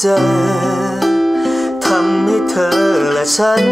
เจอทำให้เธอและฉัน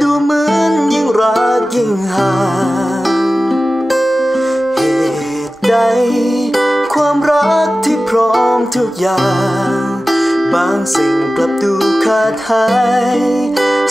ดูเหมือนยิ่งรักยิ่งห่างเหตุใด ความรักที่พร้อมทุกอย่าง บางสิ่งกลับดูขาดหาย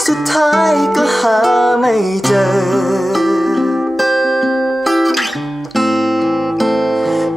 สุดท้ายก็หาไม่เจอ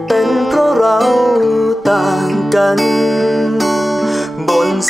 เป็นเพราะเราต่างกัน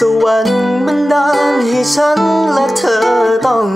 สวรรค์มันดานให้ฉันและเธอต้อง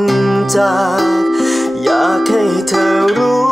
จาก อยากให้เธอรู้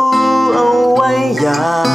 เอาไว้อย่าง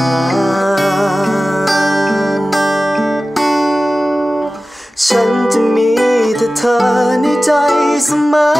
ฉันจะมีแต่เธอในใจเสมอ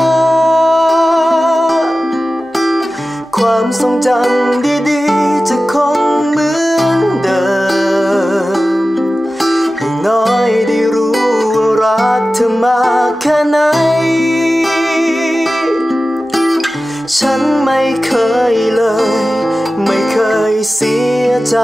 ความทรงจำ ฉันไม่เคยเลย ไม่เคยเสียใจ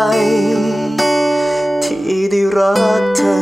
ที่ได้รักเธอ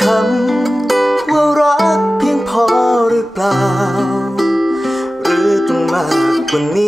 คำว่ารักเพียงพอหรือเปล่าหรือต้องมากกว่านี้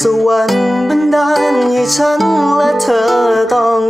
สวรรค์บันดาลให้ฉันและเธอต้อง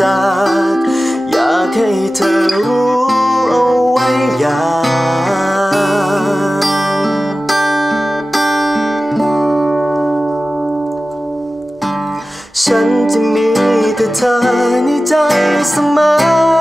จาก อยากให้เธอรู้เอาไว้อย่างฉันจะมีแต่เธอในใจเสมอ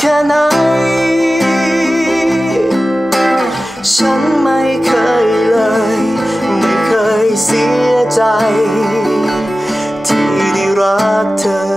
แค่ไหน ฉันไม่เคยเลย ไม่เคยเสียใจ ที่ได้รักเธอ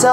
ใจ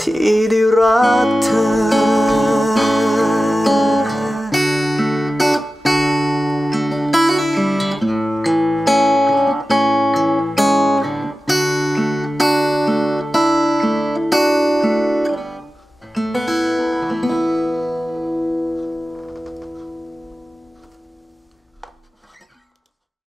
ที่ได้รักเธอ